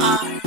are.